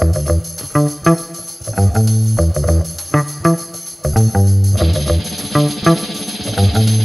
Thank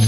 you.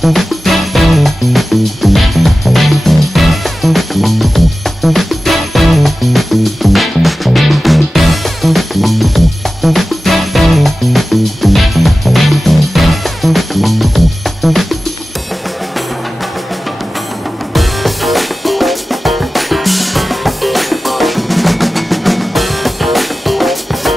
Thank